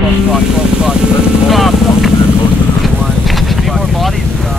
Fuck, fuck, fuck, fuck. Stop. Need more bodies.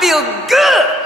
feel good.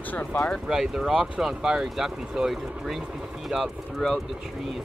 Rocks are on fire? Right, the rocks are on fire exactly, so it just brings the heat up throughout the trees,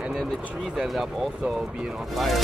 and then the trees end up also being on fire.